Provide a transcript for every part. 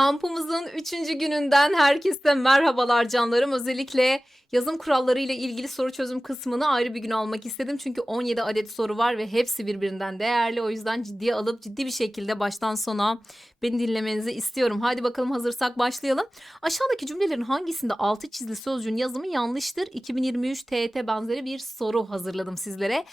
Kampımızın 3. gününden herkese merhabalar canlarım. Özellikle yazım kuralları ile ilgili soru çözüm kısmını ayrı bir gün almak istedim. Çünkü 17 adet soru var ve hepsi birbirinden değerli. O yüzden ciddiye alıp ciddi bir şekilde baştan sona beni dinlemenizi istiyorum. Hadi bakalım hazırsak başlayalım. Aşağıdaki cümlelerin hangisinde altı çizili sözcüğün yazımı yanlıştır? 2023 TET benzeri bir soru hazırladım sizlere.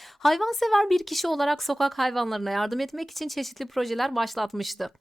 Hayvansever bir kişi olarak sokak hayvanlarına yardım etmek için çeşitli projeler başlatmıştı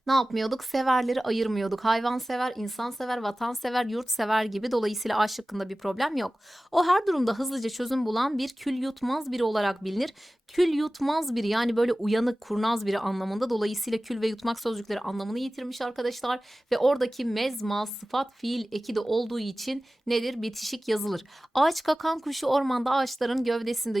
ne yapmıyorduk? Severleri ayırmıyorduk. Hayvansever, insansever, vatansever, yurtsever gibi. Dolayısıyla A şıkkında bir problem yok. O her durumda hızlıca çözüm bulan bir kül yutmaz biri olarak bilinir. Kül yutmaz biri yani böyle uyanık, kurnaz biri anlamında. Dolayısıyla kül ve yutmak sözcükleri anlamını yitirmiş arkadaşlar. Ve oradaki mezma, sıfat, fiil eki de olduğu için nedir? Bitişik yazılır. Ağaç kakan kuşu ormanda ağaçların gövdesinde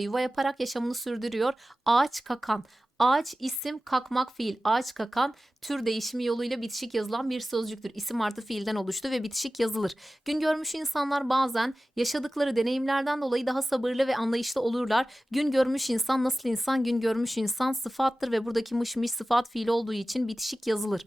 yuva yaparak yaşamını sürdürüyor. Ağaç kakan. Ağaç isim kakmak fiil. Ağaç kakan tür değişimi yoluyla bitişik yazılan bir sözcüktür. İsim artı fiilden oluştu ve bitişik yazılır. Gün görmüş insanlar bazen yaşadıkları deneyimlerden dolayı daha sabırlı ve anlayışlı olurlar. Gün görmüş insan nasıl insan? Gün görmüş insan sıfattır ve buradaki mışmış sıfat fiil olduğu için bitişik yazılır.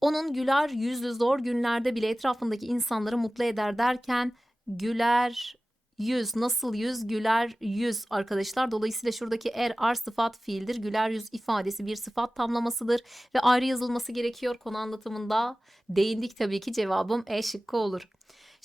Onun güler yüzlü zor günlerde bile etrafındaki insanları mutlu eder derken güler yüz nasıl yüz güler yüz arkadaşlar. Dolayısıyla şuradaki er ar sıfat fiildir. Güler yüz ifadesi bir sıfat tamlamasıdır ve ayrı yazılması gerekiyor konu anlatımında. Değindik tabii ki cevabım E şıkkı olur.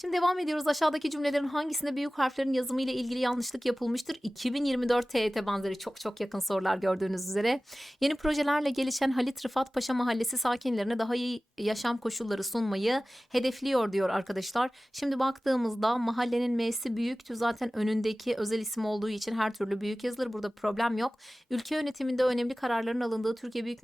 Şimdi devam ediyoruz. Aşağıdaki cümlelerin hangisinde büyük harflerin yazımı ile ilgili yanlışlık yapılmıştır? 2024 TYT benzeri çok çok yakın sorular gördüğünüz üzere. Yeni projelerle gelişen Halit Rıfat Paşa Mahallesi sakinlerine daha iyi yaşam koşulları sunmayı hedefliyor diyor arkadaşlar. Şimdi baktığımızda mahallenin M'si büyüktü. Zaten önündeki özel isim olduğu için her türlü büyük yazılır. Burada problem yok. Ülke yönetiminde önemli kararların alındığı Türkiye Büyük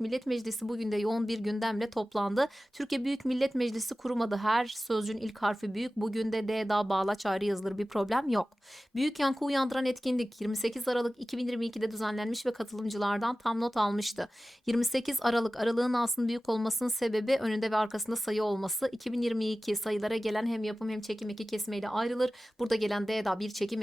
Millet Meclisi bugün de yoğun bir gündemle toplandı. Türkiye Büyük Millet Meclisi kurumadı. Her sözcüğün ilk harfi büyük. Bugün de D daha bağlaç ayrı yazılır bir problem yok. Büyük yankı uyandıran etkinlik 28 Aralık 2022'de düzenlenmiş ve katılımcılardan tam not almıştı. 28 Aralık aralığın aslında büyük olmasının sebebi önünde ve arkasında sayı olması. 2022 sayılara gelen hem yapım hem çekim eki kesmeyle ayrılır. Burada gelen D daha bir çekim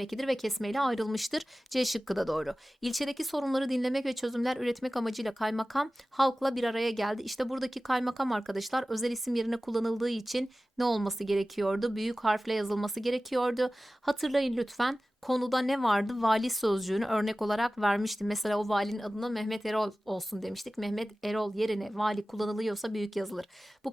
ekidir ve kesmeyle ayrılmıştır. C şıkkı da doğru. İlçedeki sorunları dinlemek ve çözümler üretmek amacıyla kaymakam halkla bir araya geldi. İşte buradaki kaymakam arkadaşlar özel isim yerine kullanıldığı için ne olması gerekiyordu? Büyük harfle yazılması gerekiyordu. Hatırlayın lütfen konuda ne vardı? Vali sözcüğünü örnek olarak vermiştim. Mesela o valinin adına Mehmet Erol olsun demiştik. Mehmet Erol yerine vali kullanılıyorsa büyük yazılır. Bu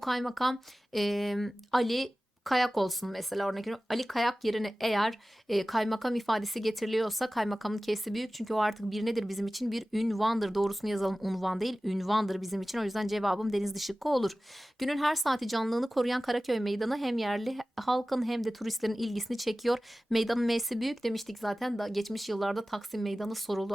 kaymakam e, Ali Kayak olsun mesela örnek veriyorum. Ali Kayak yerine eğer e, kaymakam ifadesi getiriliyorsa kaymakamın kesi büyük. Çünkü o artık bir nedir bizim için? Bir ünvandır. Doğrusunu yazalım. Unvan değil ünvandır bizim için. O yüzden cevabım Denizli Şıkkı olur. Günün her saati canlılığını koruyan Karaköy Meydanı hem yerli halkın hem de turistlerin ilgisini çekiyor. Meydanın M'si büyük demiştik zaten. Da, geçmiş yıllarda Taksim Meydanı soruldu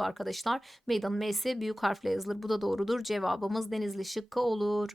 arkadaşlar. Meydanın M'si büyük harfle yazılır. Bu da doğrudur. Cevabımız Denizli Şıkkı olur.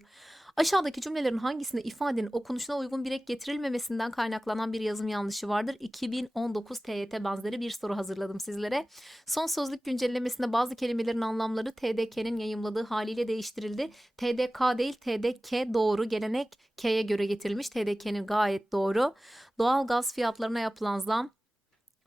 Aşağıdaki cümlelerin hangisinde ifadenin okunuşuna uygun bir ek getirilmemesinden kaynaklanan bir yazım yanlışı vardır? 2019 TYT benzeri bir soru hazırladım sizlere. Son sözlük güncellemesinde bazı kelimelerin anlamları TDK'nin yayımladığı haliyle değiştirildi. TDK değil TDK doğru. Gelenek K'ye göre getirilmiş. TDK'nin gayet doğru. Doğal gaz fiyatlarına yapılan zam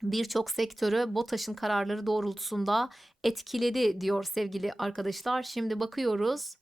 birçok sektörü BOTAŞ'ın kararları doğrultusunda etkiledi diyor sevgili arkadaşlar. Şimdi bakıyoruz.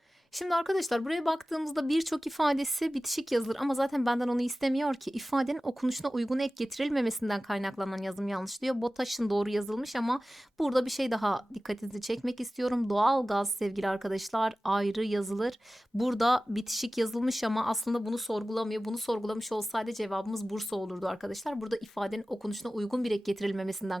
Şimdi arkadaşlar buraya baktığımızda birçok ifadesi bitişik yazılır ama zaten benden onu istemiyor ki ifadenin okunuşuna uygun ek getirilmemesinden kaynaklanan yazım yanlış diyor. BOTAŞ'ın doğru yazılmış ama burada bir şey daha dikkatinizi çekmek istiyorum. Doğal gaz sevgili arkadaşlar ayrı yazılır. Burada bitişik yazılmış ama aslında bunu sorgulamıyor. Bunu sorgulamış olsaydı cevabımız Bursa olurdu arkadaşlar. Burada ifadenin okunuşuna uygun bir ek getirilmemesinden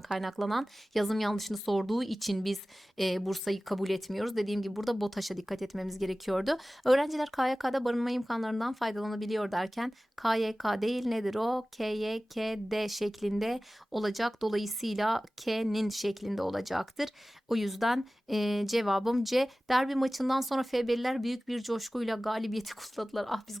kaynaklanan yazım yanlışını sorduğu için biz e, Bursa'yı kabul etmiyoruz. Dediğim gibi burada BOTAŞ'a dikkat etmemiz gerekiyor gerekiyordu. Öğrenciler KYK'da barınma imkanlarından faydalanabiliyor derken KYK değil nedir o? KYKD şeklinde olacak. Dolayısıyla K'nin şeklinde olacaktır. O yüzden e, cevabım C. Derbi maçından sonra FB'liler büyük bir coşkuyla galibiyeti kutladılar. Ah biz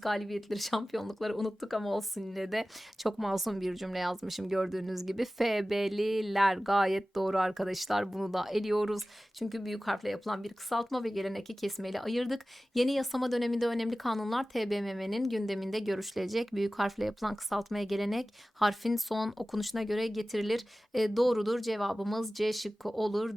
galibiyetleri, şampiyonlukları unuttuk ama olsun yine de çok masum bir cümle yazmışım gördüğünüz gibi. FB'liler gayet doğru arkadaşlar. Bunu da eliyoruz. Çünkü büyük harfle yapılan bir kısaltma ve geleneki kesmeyle ayırdık. Yeni yasama döneminde önemli kanunlar TBMM'nin gündeminde görüşülecek. Büyük harfle yapılan kısaltmaya gelenek harfin son okunuşuna göre getirilir. E, doğrudur cevabımız C şıkkı olur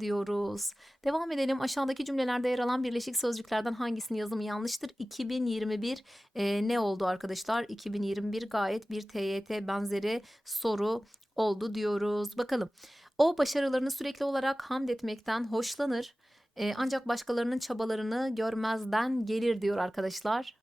diyoruz. Devam edelim. Aşağıdaki cümlelerde yer alan birleşik sözcüklerden hangisinin yazımı yanlıştır? 2021 e, ne oldu arkadaşlar? 2021 gayet bir TYT benzeri soru oldu diyoruz. Bakalım. O başarılarını sürekli olarak hamd etmekten hoşlanır. E, ancak başkalarının çabalarını görmezden gelir diyor arkadaşlar.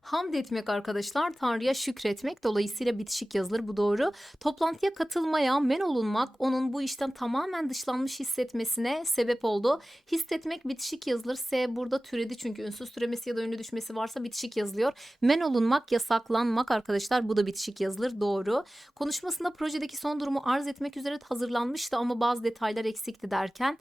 Hamd etmek arkadaşlar Tanrı'ya şükretmek dolayısıyla bitişik yazılır bu doğru. Toplantıya katılmaya men olunmak onun bu işten tamamen dışlanmış hissetmesine sebep oldu. Hissetmek bitişik yazılır. S burada türedi çünkü ünsüz türemesi ya da ünlü düşmesi varsa bitişik yazılıyor. Men olunmak yasaklanmak arkadaşlar bu da bitişik yazılır doğru. Konuşmasında projedeki son durumu arz etmek üzere hazırlanmıştı ama bazı detaylar eksikti derken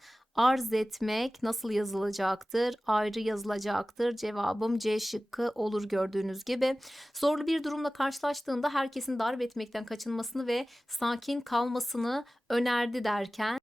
arz etmek nasıl yazılacaktır? Ayrı yazılacaktır. Cevabım C şıkkı olur gördüğünüz gibi. Zorlu bir durumla karşılaştığında herkesin darp etmekten kaçınmasını ve sakin kalmasını önerdi derken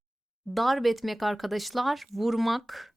darp etmek arkadaşlar vurmak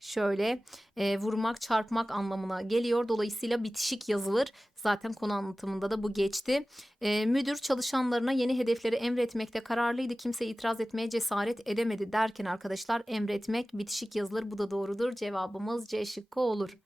şöyle e, vurmak çarpmak anlamına geliyor. Dolayısıyla bitişik yazılır. Zaten konu anlatımında da bu geçti. E, müdür çalışanlarına yeni hedefleri emretmekte kararlıydı. Kimse itiraz etmeye cesaret edemedi derken arkadaşlar emretmek bitişik yazılır. Bu da doğrudur. Cevabımız C şıkkı olur.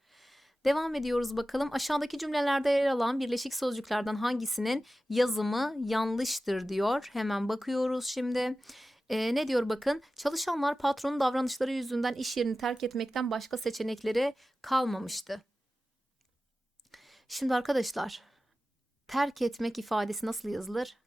Devam ediyoruz bakalım. Aşağıdaki cümlelerde yer alan birleşik sözcüklerden hangisinin yazımı yanlıştır diyor. Hemen bakıyoruz şimdi. Ee, ne diyor bakın çalışanlar patronun davranışları yüzünden iş yerini terk etmekten başka seçenekleri kalmamıştı. Şimdi arkadaşlar terk etmek ifadesi nasıl yazılır?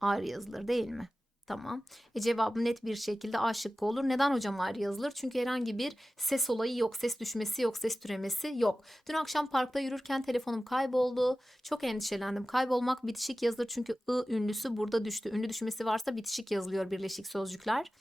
Ayrı yazılır değil mi? Tamam. E cevabım net bir şekilde A şıkkı olur. Neden hocam ayrı yazılır? Çünkü herhangi bir ses olayı yok, ses düşmesi yok, ses türemesi yok. Dün akşam parkta yürürken telefonum kayboldu. Çok endişelendim. Kaybolmak bitişik yazılır çünkü ı ünlüsü burada düştü. Ünlü düşmesi varsa bitişik yazılıyor birleşik sözcükler.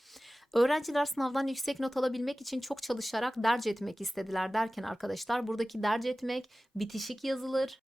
Öğrenciler sınavdan yüksek not alabilmek için çok çalışarak derc etmek istediler derken arkadaşlar buradaki derc etmek bitişik yazılır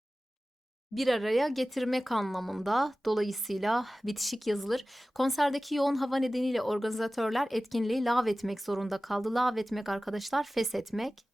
bir araya getirmek anlamında dolayısıyla bitişik yazılır. Konserdeki yoğun hava nedeniyle organizatörler etkinliği lağvetmek zorunda kaldı. Lağvetmek arkadaşlar feshetmek.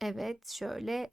Evet şöyle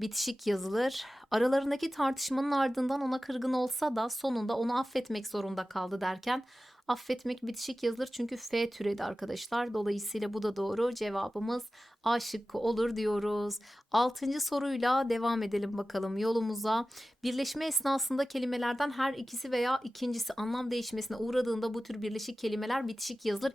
bitişik yazılır. Aralarındaki tartışmanın ardından ona kırgın olsa da sonunda onu affetmek zorunda kaldı derken affetmek bitişik yazılır çünkü F türedi arkadaşlar. Dolayısıyla bu da doğru. Cevabımız A şıkkı olur diyoruz. Altıncı soruyla devam edelim bakalım yolumuza. Birleşme esnasında kelimelerden her ikisi veya ikincisi anlam değişmesine uğradığında bu tür birleşik kelimeler bitişik yazılır.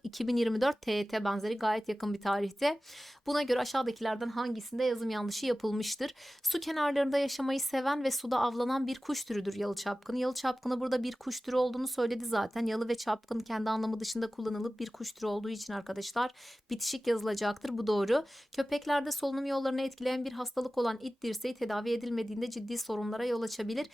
2024 TYT benzeri gayet yakın bir tarihte. Buna göre aşağıdakilerden hangisinde yazım yanlışı yapılmıştır? Su kenarlarında yaşamayı seven ve suda avlanan bir kuş türüdür yalı çapkını. Yalı çapkını burada bir kuş türü olduğunu söyledi zaten. Yalı ve çapkın kendi anlamı dışında kullanılıp bir kuş türü olduğu için arkadaşlar bitişik yazılacaktır. Bu doğru. Köpeklerde solunum yollarını etkileyen bir hastalık olan it dirseği tedavi edilmediğinde ciddi sorunlara yol açabilir.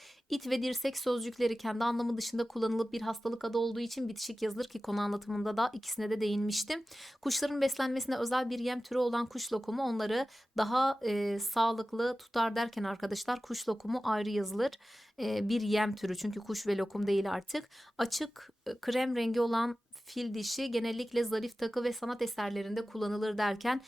İt ve dirsek sözcükleri kendi anlamı dışında kullanılıp bir hastalık adı olduğu için bitişik yazılır ki konu anlatımında da ikisine de değinmiştim. Kuşların beslenmesine özel bir yem türü olan kuş lokumu onları daha e, sağlıklı tutar derken arkadaşlar kuş lokumu ayrı yazılır. Bir yem türü çünkü kuş ve lokum değil artık. Açık e, krem rengi olan fil dişi genellikle zarif takı ve sanat eserlerinde kullanılır derken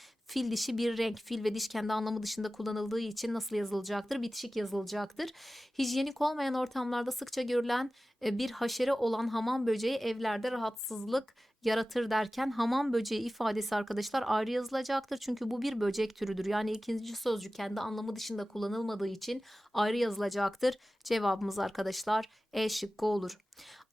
fil dişi bir renk. Fil ve diş kendi anlamı dışında kullanıldığı için nasıl yazılacaktır? Bitişik yazılacaktır. Hijyenik olmayan ortamlarda sıkça görülen e, bir haşere olan hamam böceği evlerde rahatsızlık yaratır derken hamam böceği ifadesi arkadaşlar ayrı yazılacaktır. Çünkü bu bir böcek türüdür. Yani ikinci sözcük kendi anlamı dışında kullanılmadığı için ayrı yazılacaktır. Cevabımız arkadaşlar E şıkkı olur.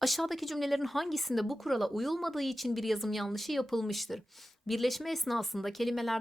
Aşağıdaki cümlelerin hangisinde bu kurala uyulmadığı için bir yazım yanlışı yapılmıştır? Birleşme esnasında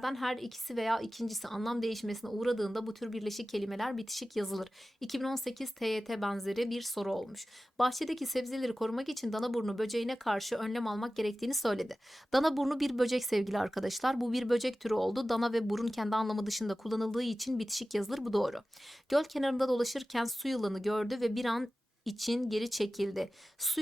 kelimelerden her ikisi veya ikincisi anlam değişmesine uğradığında bu tür birleşik kelimeler bitişik yazılır. 2018 TYT benzeri bir soru olmuş. Bahçedeki sebzeleri korumak için dana burnu böceğine karşı önlem almak gerektiğini söyledi. Dana burnu bir böcek sevgili arkadaşlar. Bu bir böcek türü oldu. Dana ve burun kendi anlamı dışında kullanıldığı için bitişik yazılır. Bu doğru. Göl kenarında dolaşırken su yılanı gördü ve bir an için geri çekildi. Su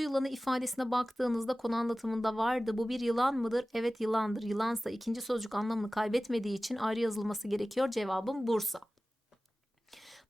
yılanı ifadesine baktığınızda konu anlatımında vardı. Bu bir yılan mıdır? Evet yılandır. Yılansa ikinci sözcük anlamını kaybetmediği için ayrı yazılması gerekiyor. Cevabım Bursa.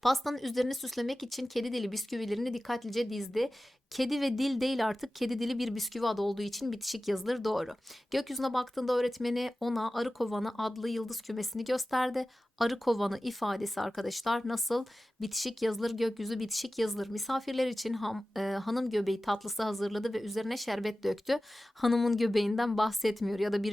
Pastanın üzerini süslemek için kedi dili bisküvilerini dikkatlice dizdi. Kedi ve dil değil artık kedi dili bir bisküvi adı olduğu için bitişik yazılır doğru. Gökyüzüne baktığında öğretmeni ona arı kovanı adlı yıldız kümesini gösterdi. Arı kovanı ifadesi arkadaşlar nasıl bitişik yazılır gökyüzü bitişik yazılır. Misafirler için ham, e, hanım göbeği tatlısı hazırladı ve üzerine şerbet döktü. Hanımın göbeğinden bahsetmiyor ya da bir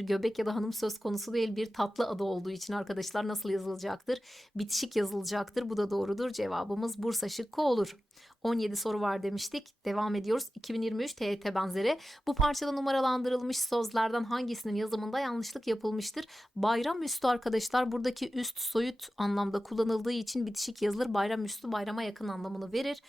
göbek ya da hanım söz konusu değil bir tatlı adı olduğu için arkadaşlar nasıl yazılacaktır? Bitişik yazılacaktır. Bu da doğrudur. Cevabımız Bursa şıkkı olur. 17 soru var demiştik. Devam ediyoruz. 2023 TYT benzeri. Bu parçada numaralandırılmış sözlerden hangisinin yazımında yanlışlık yapılmıştır? Bayram üstü arkadaşlar buradaki üst soyut anlamda kullanıldığı için bitişik yazılır. Bayram üstü bayrama yakın anlamını verir.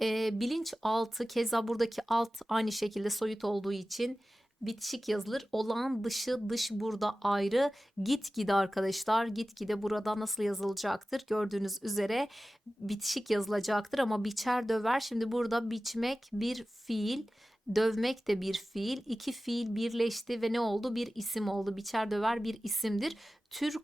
E, bilinç altı keza buradaki alt aynı şekilde soyut olduğu için bitişik yazılır. Olağan dışı dış burada ayrı. Gitgide arkadaşlar gitgide burada nasıl yazılacaktır? Gördüğünüz üzere bitişik yazılacaktır ama biçer döver. Şimdi burada biçmek bir fiil. Dövmek de bir fiil. İki fiil birleşti ve ne oldu? Bir isim oldu. Biçer döver bir isimdir. Tür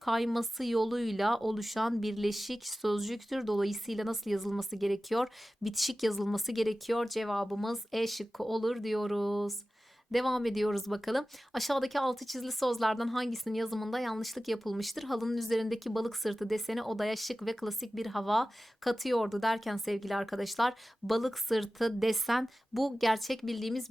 kayması yoluyla oluşan birleşik sözcüktür. Dolayısıyla nasıl yazılması gerekiyor? Bitişik yazılması gerekiyor. Cevabımız E şıkkı olur diyoruz. Devam ediyoruz bakalım. Aşağıdaki altı çizili sözlerden hangisinin yazımında yanlışlık yapılmıştır? Halının üzerindeki balık sırtı deseni odaya şık ve klasik bir hava katıyordu derken sevgili arkadaşlar balık sırtı desen bu gerçek bildiğimiz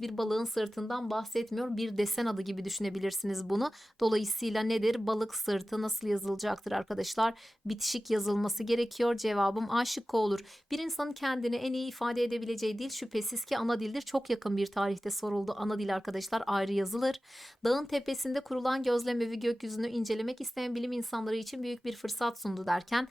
bir balığın sırtından bahsetmiyor. Bir desen adı gibi düşünebilirsiniz bunu. Dolayısıyla nedir? Balık sırtı nasıl yazılacaktır arkadaşlar? Bitişik yazılması gerekiyor. Cevabım A şıkkı olur. Bir insanın kendini en iyi ifade edebileceği dil şüphesiz ki ana dildir. Çok yakın bir tarihte soruldu. Ana dil arkadaşlar ayrı yazılır. Dağın tepesinde kurulan gözlemevi gökyüzünü incelemek isteyen bilim insanları için büyük bir fırsat sundu derken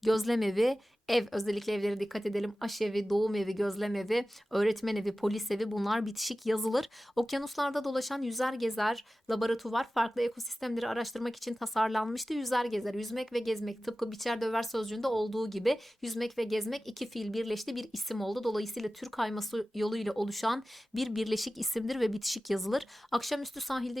gözlemevi ev özellikle evlere dikkat edelim. Aşevi, doğum evi, gözlem evi, öğretmen evi, polis evi bunlar bitişik yazılır. Okyanuslarda dolaşan yüzer gezer laboratuvar farklı ekosistemleri araştırmak için tasarlanmıştı. Yüzer gezer, yüzmek ve gezmek tıpkı biçer döver sözcüğünde olduğu gibi yüzmek ve gezmek iki fiil birleşti bir isim oldu. Dolayısıyla tür kayması yoluyla oluşan bir birleşik isimdir ve bitişik yazılır. Akşamüstü sahilde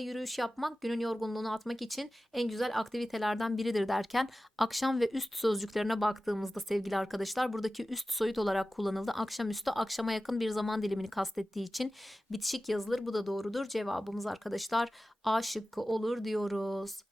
yürüyüş yapmak günün yorgunluğunu atmak için en güzel aktivitelerden biridir derken akşam ve üst sözcüklerine baktığımızda sevgili arkadaşlar buradaki üst soyut olarak kullanıldı. Akşamüstü akşama yakın bir zaman dilimini kastettiği için bitişik yazılır. Bu da doğrudur. Cevabımız arkadaşlar A şıkkı olur diyoruz.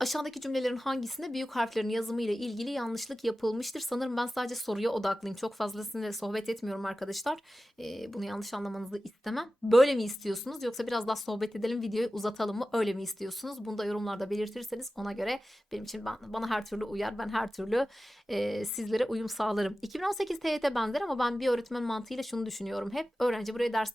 Aşağıdaki cümlelerin hangisinde büyük harflerin yazımı ile ilgili yanlışlık yapılmıştır? Sanırım ben sadece soruya odaklıyım. Çok fazlasıyla sohbet etmiyorum arkadaşlar. Ee, bunu yanlış anlamanızı istemem. Böyle mi istiyorsunuz yoksa biraz daha sohbet edelim videoyu uzatalım mı? Öyle mi istiyorsunuz? Bunu da yorumlarda belirtirseniz ona göre benim için ben, bana her türlü uyar. Ben her türlü e, sizlere uyum sağlarım. 2018 TYT benzer ama ben bir öğretmen mantığıyla şunu düşünüyorum. Hep öğrenci buraya ders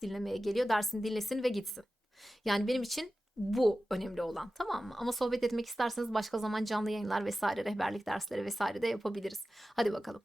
dinlemeye geliyor. Dersini dinlesin ve gitsin. Yani benim için bu önemli olan tamam mı? Ama sohbet etmek isterseniz başka zaman canlı yayınlar vesaire rehberlik dersleri vesaire de yapabiliriz. Hadi bakalım.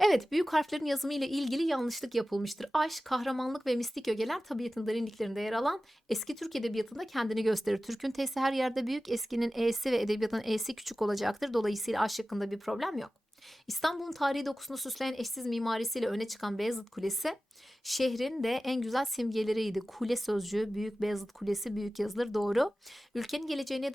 Evet, büyük harflerin yazımı ile ilgili yanlışlık yapılmıştır. Aşk, kahramanlık ve mistik ögeler tabiatın derinliklerinde yer alan eski Türk edebiyatında kendini gösterir. Türk'ün T'si her yerde büyük, eskinin E'si ve edebiyatın E'si küçük olacaktır. Dolayısıyla aşk hakkında bir problem yok. İstanbul'un tarihi dokusunu süsleyen eşsiz mimarisiyle öne çıkan Beyazıt Kulesi şehrin de en güzel simgeleriydi. Kule sözcüğü Büyük Beyazıt Kulesi büyük yazılır doğru. Ülkenin geleceğine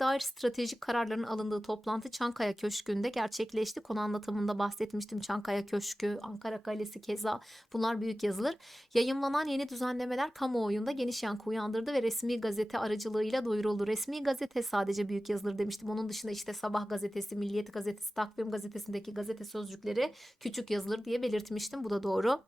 dair stratejik kararların alındığı toplantı Çankaya Köşkü'nde gerçekleşti. Konu anlatımında bahsetmiştim. Çankaya Köşkü, Ankara Kalesi keza bunlar büyük yazılır. Yayınlanan yeni düzenlemeler kamuoyunda geniş yankı uyandırdı ve resmi gazete aracılığıyla duyuruldu. Resmi gazete sadece büyük yazılır demiştim. Onun dışında işte Sabah gazetesi, Milliyet gazetesi, Takvim gazetesindeki gazete sözcükleri küçük yazılır diye belirtmiştim. Bu da doğru.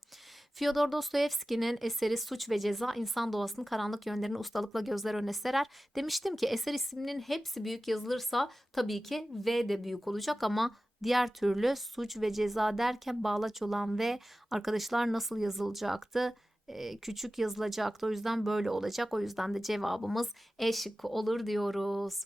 Fyodor Dostoyevski'nin eseri Suç ve Ceza insan doğasının karanlık yönlerini ustalıkla gözler önüne serer. Demiştim ki eser isminin hepsi büyük yazılırsa tabii ki V de büyük olacak ama diğer türlü suç ve ceza derken bağlaç olan V arkadaşlar nasıl yazılacaktı? Ee, küçük yazılacaktı. O yüzden böyle olacak. O yüzden de cevabımız E şıkkı olur diyoruz.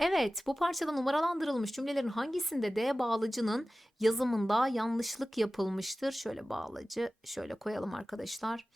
Evet, bu parçada numaralandırılmış cümlelerin hangisinde D bağlacının yazımında yanlışlık yapılmıştır? Şöyle bağlacı şöyle koyalım arkadaşlar.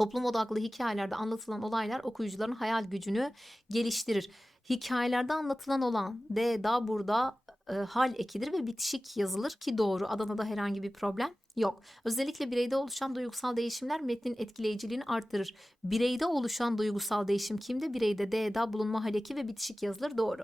Toplum odaklı hikayelerde anlatılan olaylar okuyucuların hayal gücünü geliştirir. Hikayelerde anlatılan olan D da burada e, hal ekidir ve bitişik yazılır ki doğru. Adana'da herhangi bir problem yok. Özellikle bireyde oluşan duygusal değişimler metnin etkileyiciliğini arttırır. Bireyde oluşan duygusal değişim kimde? Bireyde D, eda, bulunma hal eki ve bitişik yazılır doğru.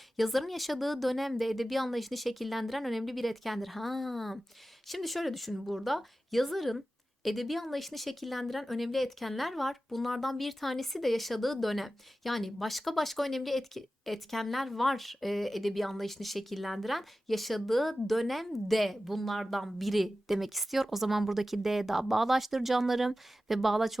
Yazarın yaşadığı dönemde edebi anlayışını şekillendiren önemli bir etkendir. Ha. Şimdi şöyle düşünün burada. Yazarın edebi anlayışını şekillendiren önemli etkenler var. Bunlardan bir tanesi de yaşadığı dönem. Yani başka başka önemli etki, etkenler var e, edebi anlayışını şekillendiren. Yaşadığı dönemde bunlardan biri demek istiyor. O zaman buradaki D da bağlaçtır canlarım ve bağlaç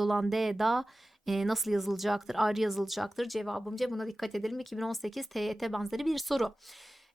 olan D da e, nasıl yazılacaktır? Ayrı yazılacaktır. Cevabım C. Buna dikkat edelim. 2018 TYT benzeri bir soru.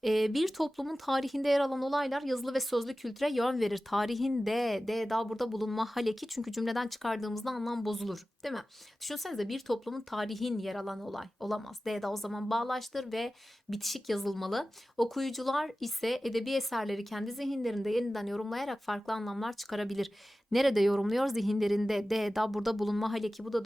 E, bir toplumun tarihinde yer alan olaylar yazılı ve sözlü kültüre yön verir. Tarihinde, D daha burada bulunma haleki çünkü cümleden çıkardığımızda anlam bozulur. Değil mi? Düşünsenize bir toplumun tarihin yer alan olay olamaz. D da o zaman bağlaçtır ve bitişik yazılmalı. Okuyucular ise edebi eserleri kendi zihinlerinde yeniden yorumlayarak farklı anlamlar çıkarabilir. Nerede yorumluyor? Zihinlerinde. D da burada bulunma haleki bu da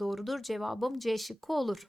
doğrudur. Cevabım C şıkkı olur.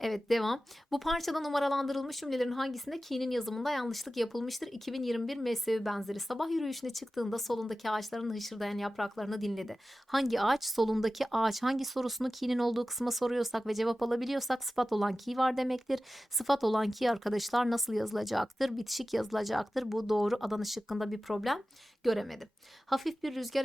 Evet devam. Bu parçada numaralandırılmış cümlelerin hangisinde ki'nin yazımında yanlışlık yapılmıştır? 2021 mesleği benzeri. Sabah yürüyüşüne çıktığında solundaki ağaçların hışırdayan yapraklarını dinledi. Hangi ağaç? Solundaki ağaç. Hangi sorusunu ki'nin olduğu kısma soruyorsak ve cevap alabiliyorsak sıfat olan ki var demektir. Sıfat olan ki arkadaşlar nasıl yazılacaktır? Bitişik yazılacaktır. Bu doğru. Adana şıkkında bir problem göremedim. Hafif bir rüzgar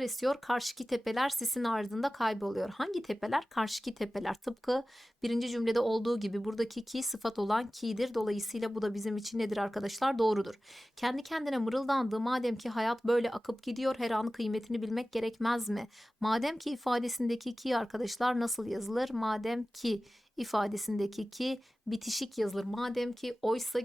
esiyor. Karşıki tepeler sisin ardında kayboluyor. Hangi tepeler? Karşıki tepeler. Tıpkı birinci cümlede olduğu gibi buradaki ki sıfat olan ki'dir. Dolayısıyla bu da bizim için nedir arkadaşlar? Doğrudur. Kendi kendine mırıldandı. Madem ki hayat böyle akıp gidiyor her an kıymetini bilmek gerekmez mi? Madem ki ifadesindeki ki arkadaşlar nasıl yazılır? Madem ki ifadesindeki ki bitişik yazılır. Madem ki oysa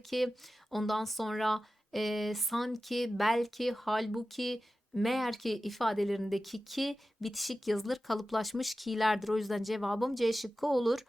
ki ondan sonra e, sanki, belki, halbuki, meğer ki ifadelerindeki ki bitişik yazılır kalıplaşmış ki'lerdir. O yüzden cevabım C şıkkı olur.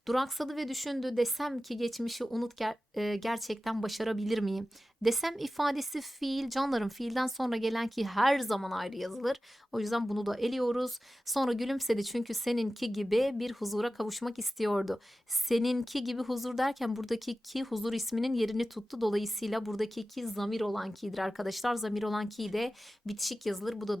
Duraksadı ve düşündü desem ki geçmişi unut ger- e, gerçekten başarabilir miyim? Desem ifadesi fiil canlarım fiilden sonra gelen ki her zaman ayrı yazılır. O yüzden bunu da eliyoruz. Sonra gülümsedi çünkü seninki gibi bir huzura kavuşmak istiyordu. Seninki gibi huzur derken buradaki ki huzur isminin yerini tuttu. Dolayısıyla buradaki ki zamir olan ki'dir arkadaşlar. Zamir olan ki de bitişik yazılır. Bu da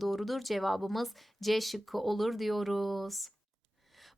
doğrudur. Cevabımız C şıkkı olur diyoruz.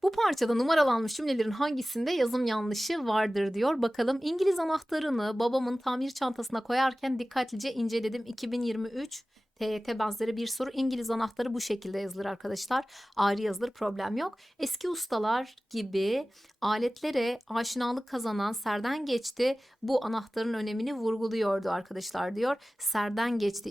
Bu parçada numaralanmış cümlelerin hangisinde yazım yanlışı vardır diyor. Bakalım İngiliz anahtarını babamın tamir çantasına koyarken dikkatlice inceledim. 2023 TYT benzeri bir soru. İngiliz anahtarı bu şekilde yazılır arkadaşlar. Ayrı yazılır problem yok. Eski ustalar gibi aletlere aşinalık kazanan Serden geçti bu anahtarın önemini vurguluyordu arkadaşlar diyor. Serden geçti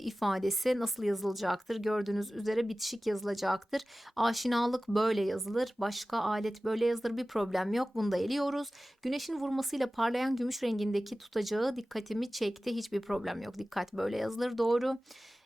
ifadesi nasıl yazılacaktır? Gördüğünüz üzere bitişik yazılacaktır. Aşinalık böyle yazılır. Başka alet böyle yazılır. Bir problem yok. Bunu da eliyoruz. Güneşin vurmasıyla parlayan gümüş rengindeki tutacağı dikkatimi çekti. Hiçbir problem yok. Dikkat böyle yazılır. Doğru.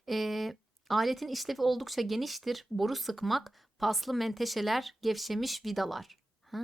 E, aletin işlevi oldukça geniştir. Boru sıkmak, paslı menteşeler, gevşemiş vidalar. Ha.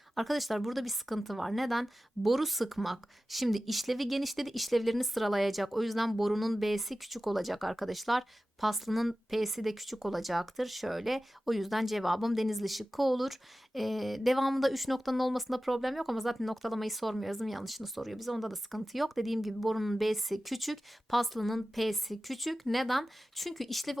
Arkadaşlar burada bir sıkıntı var. Neden? Boru sıkmak. Şimdi işlevi geniş dedi işlevlerini sıralayacak. O yüzden borunun B'si küçük olacak arkadaşlar. Paslının P'si de küçük olacaktır. Şöyle. O yüzden cevabım Denizli şıkkı olur. Ee, devamında 3 noktanın olmasında problem yok ama zaten noktalamayı sormuyor. Yazım yanlışını soruyor. Bize onda da sıkıntı yok. Dediğim gibi borunun B'si küçük. Paslının P'si küçük. Neden? Çünkü işlevi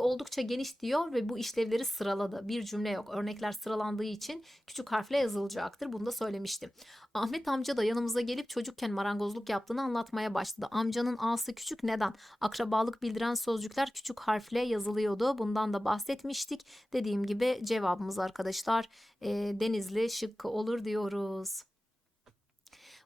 oldukça geniş diyor ve bu işlevleri sıraladı. Bir cümle yok. Örnekler sıralandığı için küçük harfle yazılacaktır. Bunu da söylemiştim. Ahmet amca da yanımıza gelip çocukken marangozluk yaptığını anlatmaya başladı. Amcanın A'sı küçük neden? Akrabalık bildiren sözcükler küçük harfle yazılıyordu. Bundan da bahsetmiştik. Dediğim gibi cevabımız arkadaşlar e, Denizli şıkkı olur diyoruz.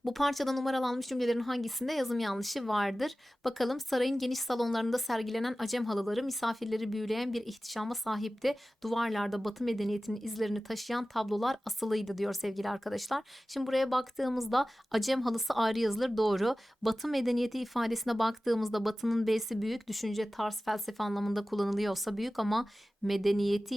Bu parçada numaralanmış cümlelerin hangisinde yazım yanlışı vardır? Bakalım sarayın geniş salonlarında sergilenen acem halıları misafirleri büyüleyen bir ihtişama sahipti. Duvarlarda batı medeniyetinin izlerini taşıyan tablolar asılıydı diyor sevgili arkadaşlar. Şimdi buraya baktığımızda acem halısı ayrı yazılır doğru. Batı medeniyeti ifadesine baktığımızda batının B'si büyük düşünce tarz felsefe anlamında kullanılıyorsa büyük ama medeniyeti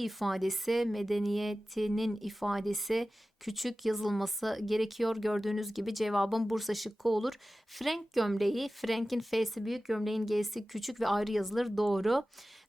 ifadesi medeniyetinin ifadesi küçük yazılması gerekiyor. Gördüğünüz gibi cevabım Bursa şıkkı olur. Frank gömleği, Frank'in F'si büyük, gömleğin G'si küçük ve ayrı yazılır. Doğru.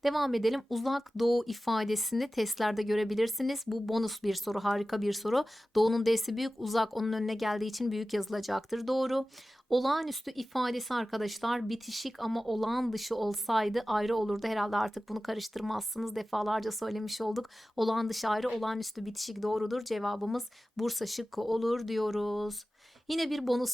Devam edelim. Uzak doğu ifadesini testlerde görebilirsiniz. Bu bonus bir soru, harika bir soru. Doğunun D'si büyük, uzak onun önüne geldiği için büyük yazılacaktır. Doğru. Olağanüstü ifadesi arkadaşlar bitişik ama olağan dışı olsaydı ayrı olurdu. Herhalde artık bunu karıştırmazsınız. Defalarca söylemiş olduk. Olağan dışı ayrı, olağanüstü bitişik doğrudur. Cevabımız Bursa şıkkı olur diyoruz. Yine bir bonus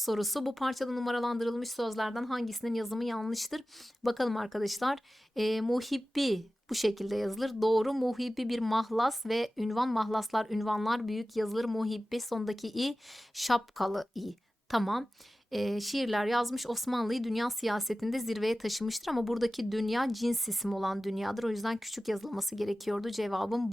sorusu. Bu parçada numaralandırılmış sözlerden hangisinin yazımı yanlıştır? Bakalım arkadaşlar. E, muhibbi bu şekilde yazılır. Doğru muhibbi bir mahlas ve ünvan mahlaslar ünvanlar büyük yazılır. Muhibbi sondaki i şapkalı i. Tamam. E, şiirler yazmış Osmanlı'yı dünya siyasetinde zirveye taşımıştır ama buradaki dünya cins isim olan dünyadır. O yüzden küçük yazılması gerekiyordu. Cevabım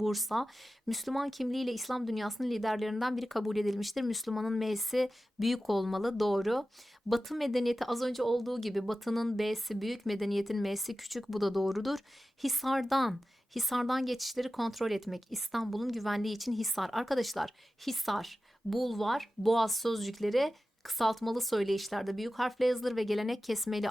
Bursa. Müslüman kimliğiyle İslam dünyasının liderlerinden biri kabul edilmiştir. Müslümanın M'si büyük olmalı. Doğru. Batı medeniyeti az önce olduğu gibi Batı'nın B'si büyük, medeniyetin M'si küçük. Bu da doğrudur. Hisar'dan Hisar'dan geçişleri kontrol etmek. İstanbul'un güvenliği için Hisar. Arkadaşlar Hisar, Bulvar, Boğaz sözcükleri kısaltmalı söyleyişlerde büyük harfle yazılır ve gelenek kesmeyle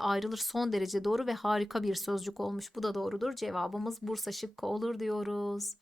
ayrılır. Son derece doğru ve harika bir sözcük olmuş. Bu da doğrudur. Cevabımız Bursa şıkkı olur diyoruz.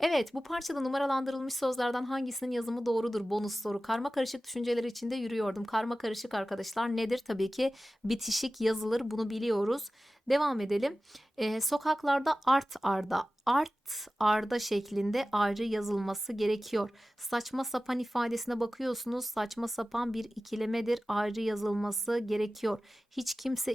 Evet bu parçada numaralandırılmış sözlerden hangisinin yazımı doğrudur? Bonus soru. Karma karışık düşünceler içinde yürüyordum. Karma karışık arkadaşlar nedir? Tabii ki bitişik yazılır. Bunu biliyoruz. Devam edelim. Ee, sokaklarda art arda, art arda şeklinde ayrı yazılması gerekiyor. Saçma sapan ifadesine bakıyorsunuz. Saçma sapan bir ikilemedir. Ayrı yazılması gerekiyor. Hiç kimse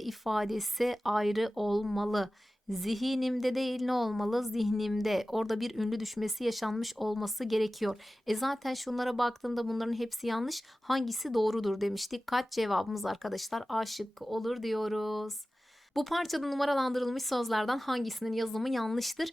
ifadesi ayrı olmalı. Zihinimde değil ne olmalı? Zihnimde. Orada bir ünlü düşmesi yaşanmış olması gerekiyor. E zaten şunlara baktığımda bunların hepsi yanlış. Hangisi doğrudur demiştik. Kaç cevabımız arkadaşlar A şıkkı olur diyoruz. Bu parçada numaralandırılmış sözlerden hangisinin yazımı yanlıştır?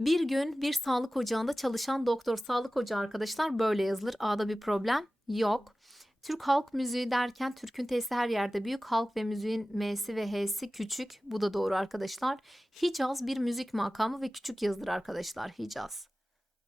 Bir gün bir sağlık ocağında çalışan doktor sağlık ocağı arkadaşlar böyle yazılır. A'da bir problem yok. Türk halk müziği derken Türk'ün T'si her yerde büyük, halk ve müziğin M'si ve H'si küçük. Bu da doğru arkadaşlar. Hicaz bir müzik makamı ve küçük yazılır arkadaşlar Hicaz.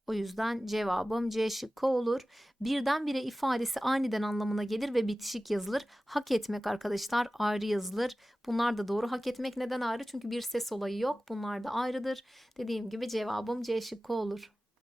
O yüzden cevabım C şıkkı olur. Birdenbire ifadesi aniden anlamına gelir ve bitişik yazılır. Hak etmek arkadaşlar ayrı yazılır. Bunlar da doğru. Hak etmek neden ayrı? Çünkü bir ses olayı yok. Bunlar da ayrıdır. Dediğim gibi cevabım C şıkkı olur.